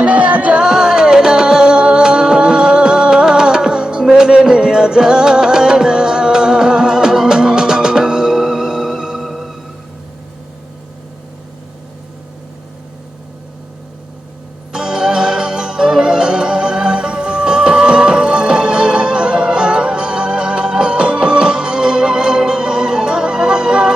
নেওয়া যায় না। মেনে নেওয়া যায়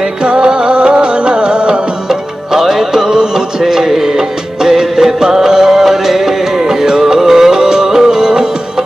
লেখানা হয়তো মুছে যেতে পারে। ও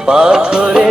পাথরে